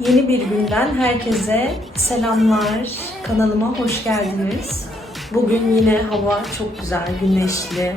Yeni bir günden herkese selamlar. Kanalıma hoş geldiniz. Bugün yine hava çok güzel, güneşli.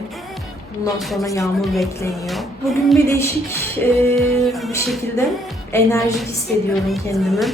Bundan sonra yağmur bekleniyor. Bugün bir değişik eee, bir şekilde enerjik hissediyorum kendimi.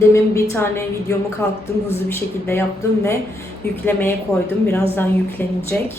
Demin bir tane videomu kalktım, hızlı bir şekilde yaptım ve yüklemeye koydum. Birazdan yüklenecek.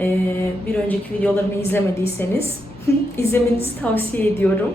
Eee, bir önceki videolarımı izlemediyseniz izlemenizi tavsiye ediyorum.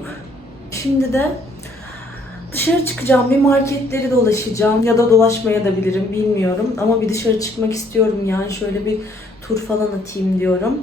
Şimdi de Dışarı çıkacağım, bir marketleri dolaşacağım ya da dolaşmaya da bilirim bilmiyorum. Ama bir dışarı çıkmak istiyorum yani şöyle bir tur falan atayım diyorum.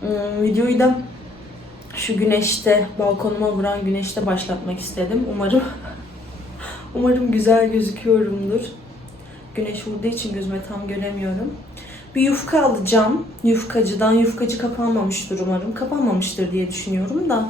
Hmm, videoyu da şu güneşte, balkonuma vuran güneşte başlatmak istedim. Umarım umarım güzel gözüküyorumdur. Güneş vurduğu için gözüme tam göremiyorum. Bir yufka alacağım. Yufkacıdan. Yufkacı kapanmamıştır umarım. Kapanmamıştır diye düşünüyorum da.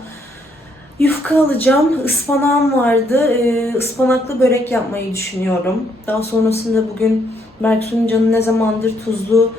Yufka alacağım. Ispanağım vardı. Ee, ıspanaklı börek yapmayı düşünüyorum. Daha sonrasında bugün Berksu'nun canı ne zamandır tuzlu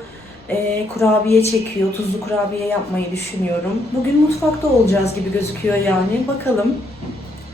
e, kurabiye çekiyor. Tuzlu kurabiye yapmayı düşünüyorum. Bugün mutfakta olacağız gibi gözüküyor yani. Bakalım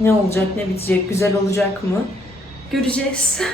ne olacak, ne bitecek, güzel olacak mı? Göreceğiz.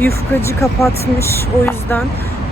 Yufkacı kapatmış. O yüzden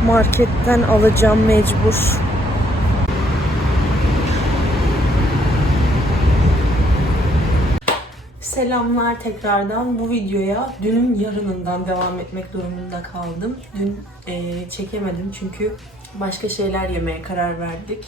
marketten alacağım mecbur. Selamlar tekrardan. Bu videoya dünün yarınından devam etmek durumunda kaldım. Dün e, çekemedim çünkü başka şeyler yemeye karar verdik.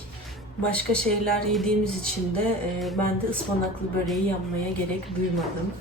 Başka şeyler yediğimiz için de e, ben de ıspanaklı böreği yapmaya gerek duymadım.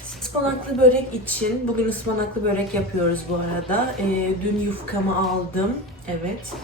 Ispanaklı börek için bugün ıspanaklı börek yapıyoruz bu arada. E, dün yufkamı aldım. Evet.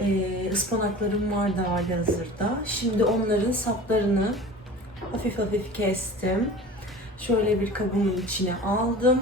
E, ıspanaklarım vardı hali hazırda. Şimdi onların saplarını hafif hafif kestim. Şöyle bir kabımın içine aldım.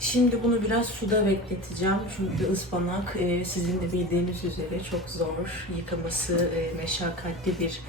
Şimdi bunu biraz suda bekleteceğim. Çünkü ıspanak e, sizin de bildiğiniz üzere çok zor. Yıkaması e, meşakkatli bir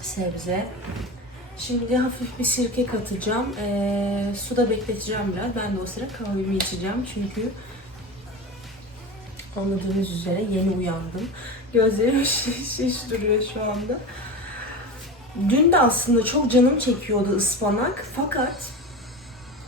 sebze. Şimdi hafif bir sirke katacağım. E, suda bekleteceğim biraz. Ben de o sıra kahvemi içeceğim. Çünkü anladığınız üzere yeni uyandım. Gözlerim şiş, şiş duruyor şu anda. Dün de aslında çok canım çekiyordu ıspanak. Fakat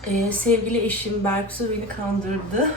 ee, sevgili eşim Berksu beni kandırdı.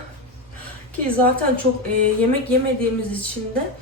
Ki zaten çok e, yemek yemediğimiz için de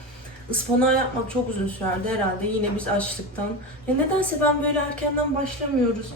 ıspanağı yapmak çok uzun sürerdi herhalde. Yine biz açlıktan. Ya nedense ben böyle erkenden başlamıyoruz.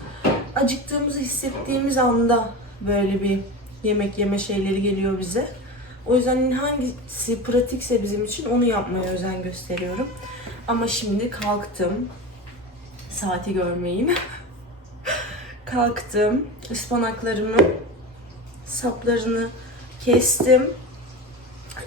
Acıktığımızı hissettiğimiz anda böyle bir yemek yeme şeyleri geliyor bize. O yüzden hangisi pratikse bizim için onu yapmaya özen gösteriyorum. Ama şimdi kalktım. Saati görmeyeyim. kalktım. Ispanaklarımı, saplarını kestim.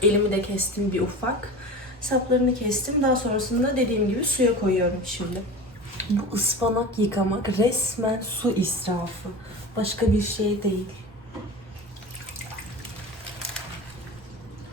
Elimi de kestim bir ufak. Saplarını kestim. Daha sonrasında dediğim gibi suya koyuyorum şimdi. Bu ıspanak yıkamak resmen su israfı. Başka bir şey değil.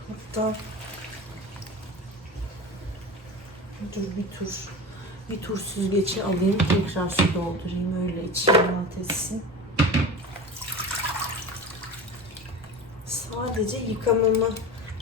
Hatta dur bir tur bir tur süzgeci alayım tekrar su doldurayım öyle içi rahat etsin. Sadece yıkamamı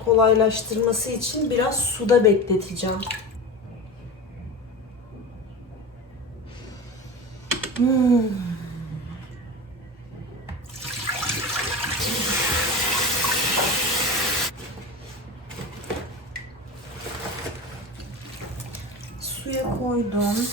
kolaylaştırması için biraz suda bekleteceğim. Hmm. Suya koydum.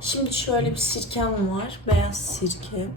Şimdi şöyle bir sirkem var. Beyaz sirke.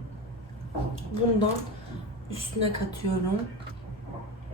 Bundan üstüne katıyorum.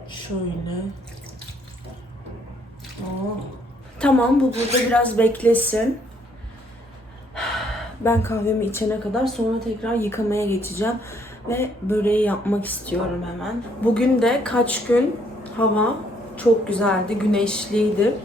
Şöyle. Oh. Tamam bu burada biraz beklesin. Ben kahvemi içene kadar sonra tekrar yıkamaya geçeceğim. Ve böreği yapmak istiyorum hemen. Bugün de kaç gün hava çok güzeldi, güneşliydi.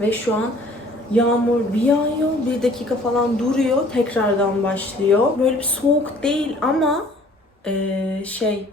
Ve şu an Yağmur bir yağıyor, bir dakika falan duruyor, tekrardan başlıyor. Böyle bir soğuk değil ama eee, şey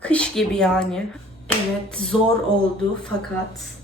kış gibi yani. Evet zor oldu fakat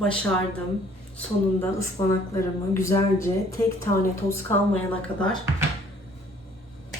başardım. Sonunda ıspanaklarımı güzelce tek tane toz kalmayana kadar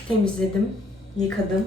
temizledim, yıkadım.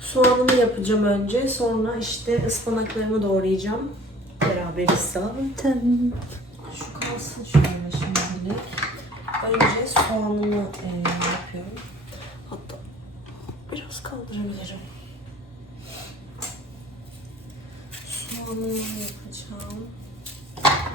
Soğanımı yapacağım önce. Sonra işte ıspanaklarımı doğrayacağım. Beraberiz zaten. Şu kalsın şöyle şimdilik. Önce soğanımı e, yapıyorum. Hatta biraz kaldırabilirim. Soğanımı yapacağım.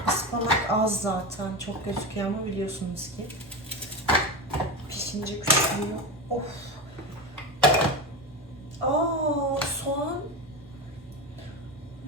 Ispanak az zaten. Çok gözüküyor ama biliyorsunuz ki. Pişince küçülüyor. Of. Aa soğan.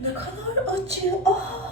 Ne kadar acı. Aa.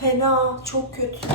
Fena. Çok kötü.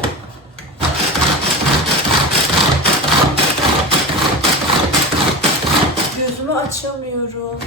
Gözümü açamıyorum.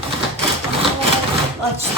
Aa, açtım.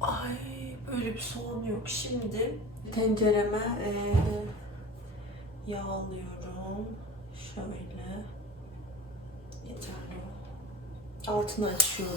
Ay böyle bir soğan yok. Şimdi tencereme eee yağ. Şöyle. Yeterli. Altını açıyorum.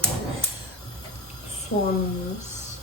Soğanımız.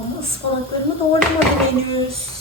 Ama ıspanaklarımı doğramadım henüz.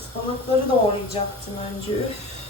Ispanakları doğrayacaktım önce. Üf.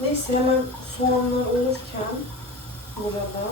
Neyse hemen soğanlar olurken burada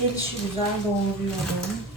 gelişi güzel doğruyorum.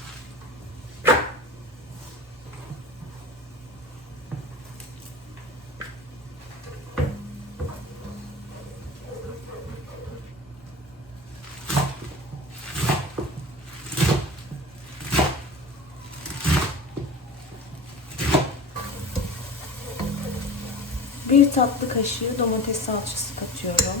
Bir tatlı kaşığı domates salçası katıyorum.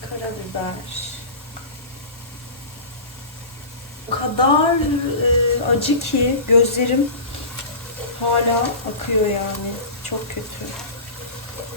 Karabiber. O kadar e, acı ki gözlerim hala akıyor yani. Çok kötü.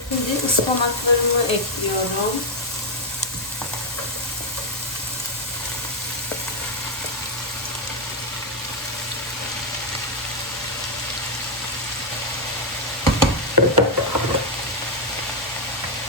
Şimdi ıspanaklarımı ekliyorum.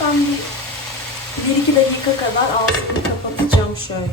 Ben bir, bir iki dakika kadar ağzını kapatacağım şöyle.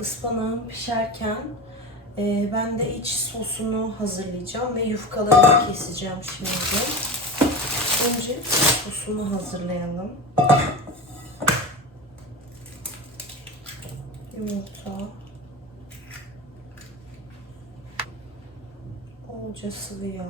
Ispanağım pişerken e, ben de iç sosunu hazırlayacağım ve yufkalarını keseceğim şimdi. Önce sosunu hazırlayalım. Yumurta. Bolca sıvı yağ.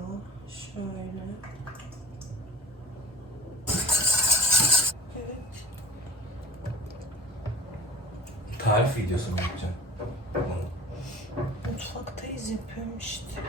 Şöyle. Evet. Tarif videosu mu yapacağım? Mutfaktayız yapıyorum işte.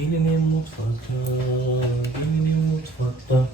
Gelinim mutfakta, gelinim mutfakta.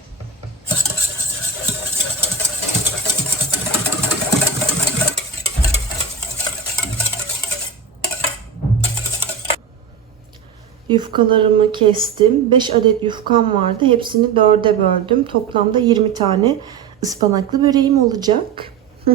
Yufkalarımı kestim. 5 adet yufkam vardı. Hepsini 4'e böldüm. Toplamda 20 tane ıspanaklı böreğim olacak.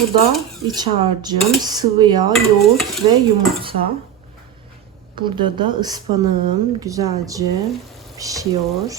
Bu da iç harcım, sıvı yağ, yoğurt ve yumurta. Burada da ıspanağım güzelce pişiyor.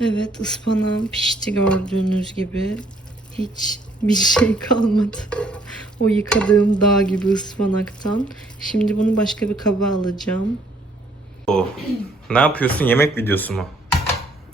Evet ıspanağım pişti gördüğünüz gibi. Hiç bir şey kalmadı. O yıkadığım dağ gibi ıspanaktan. Şimdi bunu başka bir kaba alacağım. O. Ne yapıyorsun? Yemek videosu mu?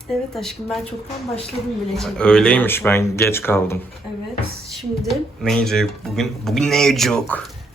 Evet aşkım ben çoktan başladım bile çekmeye. Öyleymiş ben geç kaldım. Evet şimdi Ne yiyecek bugün? Bugün ne yiyecek?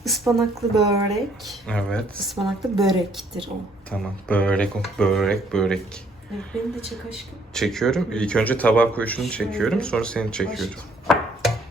Ispanaklı börek. Evet. Ispanaklı börektir o. Tamam. Börek, börek, börek. Evet, beni de çek aşkım. Çekiyorum. İlk önce tabağa koyuşunu çekiyorum. Sonra seni çekiyorum.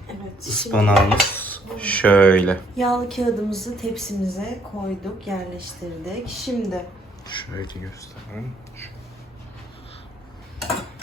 Evet. Ispanağımız Şöyle. Yağlı kağıdımızı tepsimize koyduk, yerleştirdik. Şimdi Şöyle göstereyim.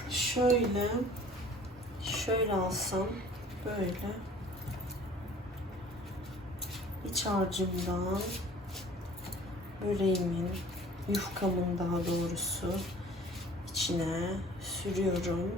şöyle şöyle alsam böyle iç harcımdan böreğimin yufkamın daha doğrusu içine sürüyorum.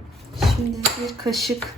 Şimdi bir kaşık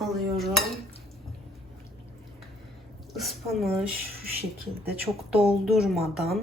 alıyorum. Ispanağı şu şekilde çok doldurmadan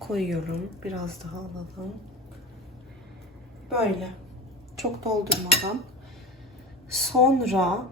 koyuyorum. Biraz daha alalım. Böyle. Çok doldurmadan. Sonra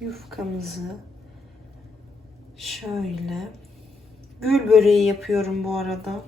yufkamızı şöyle gül böreği yapıyorum bu arada.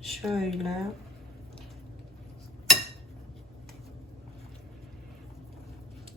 Şöyle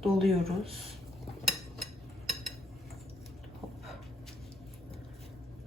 doluyoruz. Hop.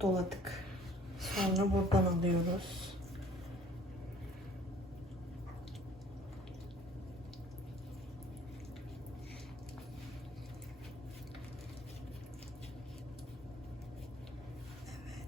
Doladık. Sonra buradan alıyoruz.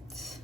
Evet.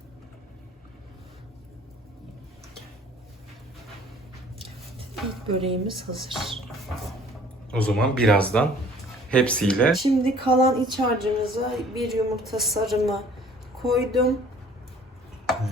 İlk böreğimiz hazır. O zaman birazdan hepsiyle Şimdi kalan iç harcımıza bir yumurta sarımı koydum.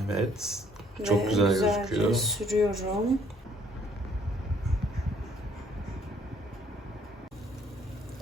Evet. Çok ve güzel gözüküyor. sürüyorum.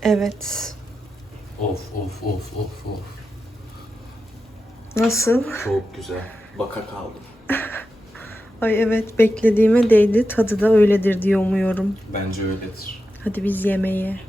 Evet. Of of of of of. Nasıl? Çok güzel. Baka kaldım. Ay evet beklediğime değdi. Tadı da öyledir diye umuyorum. Bence öyledir. Hadi biz yemeğe.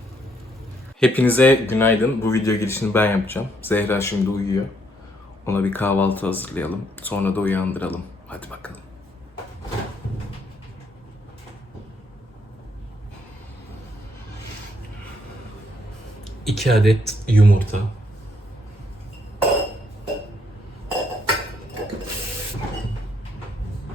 Hepinize günaydın. Bu video girişini ben yapacağım. Zehra şimdi uyuyor. Ona bir kahvaltı hazırlayalım. Sonra da uyandıralım. Hadi bakalım. İki adet yumurta.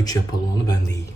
Hatta üç yapalım onu ben de yiyeyim.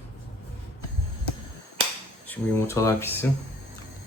Şimdi yumurtalar pişsin.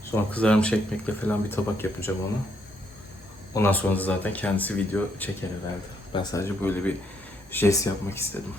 Sonra kızarmış ekmekle falan bir tabak yapacağım ona. Ondan sonra da zaten kendisi video çeker herhalde. Ben sadece böyle bir jest yapmak istedim.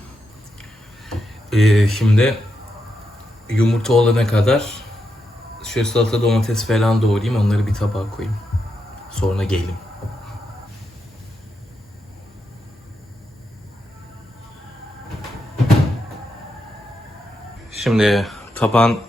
Ee, şimdi yumurta olana kadar şöyle salata domates falan doğrayayım onları bir tabağa koyayım. Sonra gelim. Şimdi taban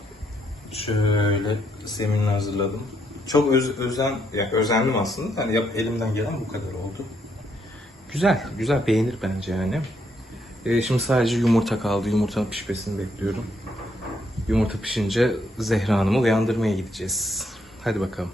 şöyle zeminini hazırladım. Çok öz, özen, yani özendim aslında. Hani yap, elimden gelen bu kadar oldu. Güzel, güzel beğenir bence yani. Ee, şimdi sadece yumurta kaldı. Yumurtanın pişmesini bekliyorum. Yumurta pişince Zehra Hanım'ı uyandırmaya gideceğiz. Hadi bakalım.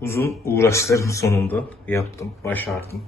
Uzun uğraşlarım sonunda yaptım, başardım.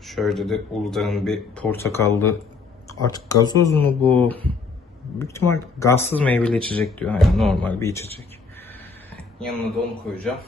Şöyle de Uludağ'ın bir portakallı artık gazoz mu bu? Büyük ihtimal gazsız meyveli içecek diyor. Yani normal bir içecek. Yanına da onu koyacağım.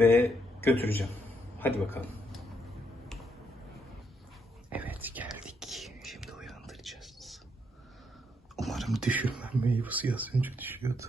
Ve götüreceğim. Hadi bakalım. Evet geldik. Şimdi uyandıracağız. Umarım düşürmem meyvesi az önce düşüyordu.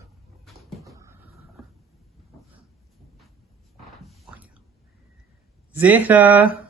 Zehra.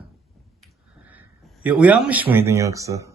Ya uyanmış mıydın yoksa?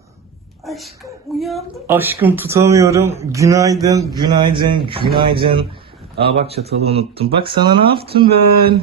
Aşkım uyandım. Aşkım tutamıyorum. Günaydın, günaydın, günaydın. Aa bak çatalı unuttum. Bak sana ne yaptım ben.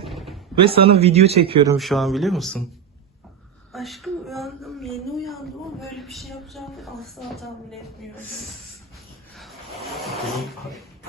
Ve sana video çekiyorum şu an biliyor musun? Aşkım uyandım. Yeni uyandım ama böyle bir şey yapacağımı asla tahmin etmiyordum.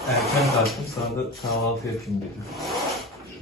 Erken kalktım sana da kahvaltı yapayım dedim.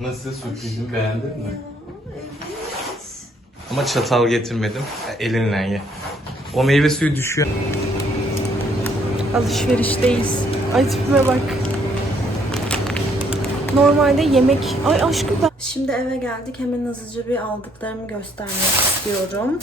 Nasıl sürprizimi beğendin mi? Evet. Ama çatal getirmedim. Elinle ye. O meyve suyu düşüyor. Alışverişteyiz. Ay tipime bak. Normalde yemek... Ay aşkım ben... Şimdi eve geldik. Hemen hızlıca bir aldıklarımı göstermek istiyorum.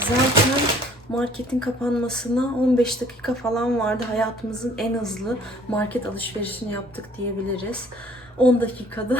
Zaten marketin kapanmasına 15 dakika falan vardı. Hayatımızın en hızlı market alışverişini yaptık diyebiliriz. 10 dakikada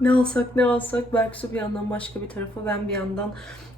ne alsak ne alsak Berksu bir yandan başka bir tarafa ben bir yandan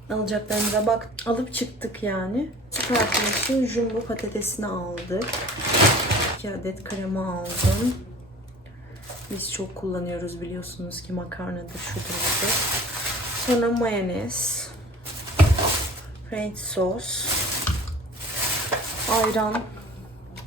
alacaklarımıza bak alıp çıktık yani. Çıkartmak için jumbo patatesini aldık. 2 adet krema aldım. Biz çok kullanıyoruz biliyorsunuz ki makarnadır, şudur budur. Sonra mayonez, French sos, ayran,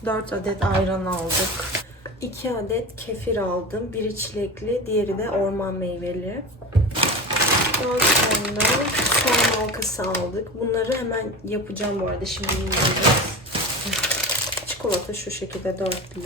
4 adet ayran aldık. 2 adet kefir aldım. Biri çilekli, diğeri de orman meyveli. Daha sonra soğan halkası aldık. Bunları hemen yapacağım bu arada. Şimdi yiyeceğiz. Çikolata şu şekilde dörtlü.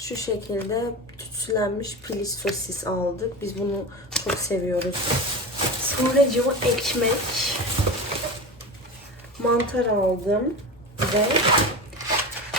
Şu şekilde tütsülenmiş piliç sosis aldık. Biz bunu çok seviyoruz. Sonra cıva ekmek. Mantar aldım. Ve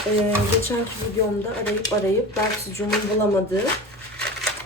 e, geçenki videomda arayıp arayıp Berksucuğumun bulamadığı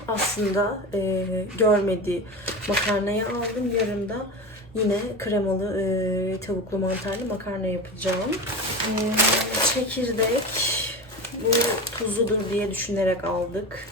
aslında e, görmediği makarnayı aldım. Yarın da yine kremalı e, tavuklu mantarlı makarna yapacağım. E, çekirdek bu tuzludur diye düşünerek aldık.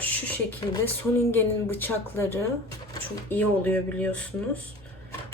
Şu şekilde Soningen'in bıçakları çok iyi oluyor biliyorsunuz.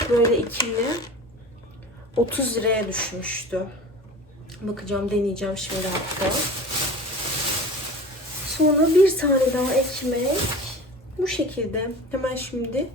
Böyle ikili 30 liraya düşmüştü. Bakacağım deneyeceğim şimdi hatta. Sonra bir tane daha ekmek. Bu şekilde. Hemen şimdi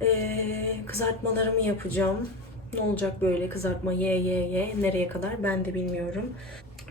eee, kızartmalarımı yapacağım. Ne olacak böyle kızartma ye ye ye. Nereye kadar ben de bilmiyorum.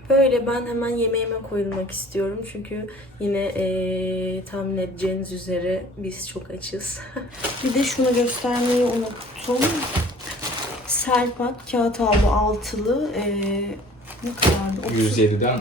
Böyle ben hemen yemeğime koyulmak istiyorum. Çünkü yine eee, tahmin edeceğiniz üzere biz çok açız. bir de şunu göstermeyi unuttum. Selpak kağıt havlu altılı. eee ne kadardı? 107'den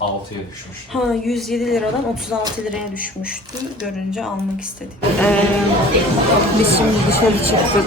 36'ya düşmüş. Ha 107 liradan 36 liraya düşmüştü. Görünce almak istedik. biz şimdi dışarı çıktık.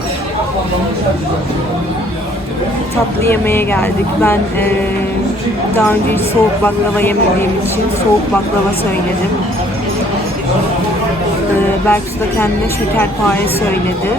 Tatlı yemeye geldik. Ben eee, daha önce hiç soğuk baklava yemediğim için soğuk baklava söyledim. Ee, Berkus da kendine şekerpare söyledi.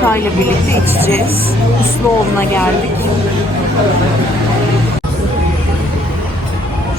Çayla birlikte içeceğiz. Usluoğlu'na geldik.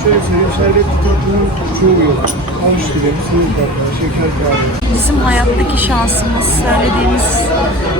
Şöyle söyleyeyim, şerbetli tatlının çoğu yok. Havuç gibi, sıvı tatlı, şeker kahve. Bizim hayattaki şansımız söylediğimiz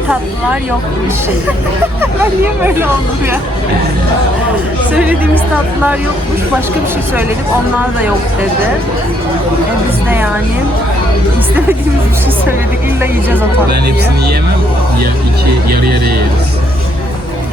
tatlılar yokmuş. niye böyle oldum ya? Tatlılar yokmuş. Başka bir şey söyledik. Onlar da yok dedi. E biz de yani istemediğimiz bir şey söyledik. İlla yiyeceğiz o tatlıyı. Ben hepsini yiyemem. Ya iki yarı yarıya yeriz.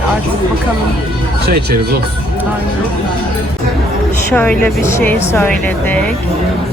Artık bakalım. Çay içeriz olsun. Şöyle bir şey söyledik.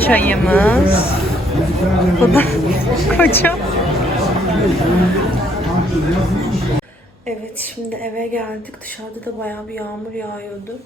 Çayımız. Bu da koca. Evet şimdi eve geldik. Dışarıda da bayağı bir yağmur yağıyordu.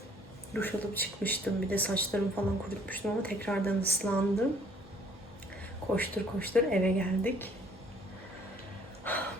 Duş alıp çıkmıştım. Bir de saçlarımı falan kurutmuştum ama tekrardan ıslandım. Koştur koştur eve geldik.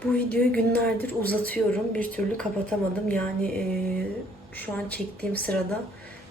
Bu videoyu günlerdir uzatıyorum. Bir türlü kapatamadım. Yani eee, şu an çektiğim sırada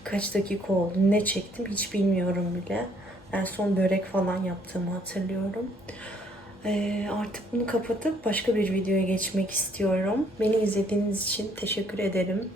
kaç dakika oldu, ne çektim hiç bilmiyorum bile. En son börek falan yaptığımı hatırlıyorum. Eee, artık bunu kapatıp başka bir videoya geçmek istiyorum. Beni izlediğiniz için teşekkür ederim.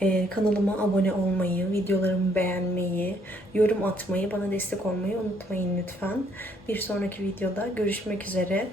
Eee, kanalıma abone olmayı, videolarımı beğenmeyi, yorum atmayı, bana destek olmayı unutmayın lütfen. Bir sonraki videoda görüşmek üzere.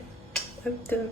Öptüm.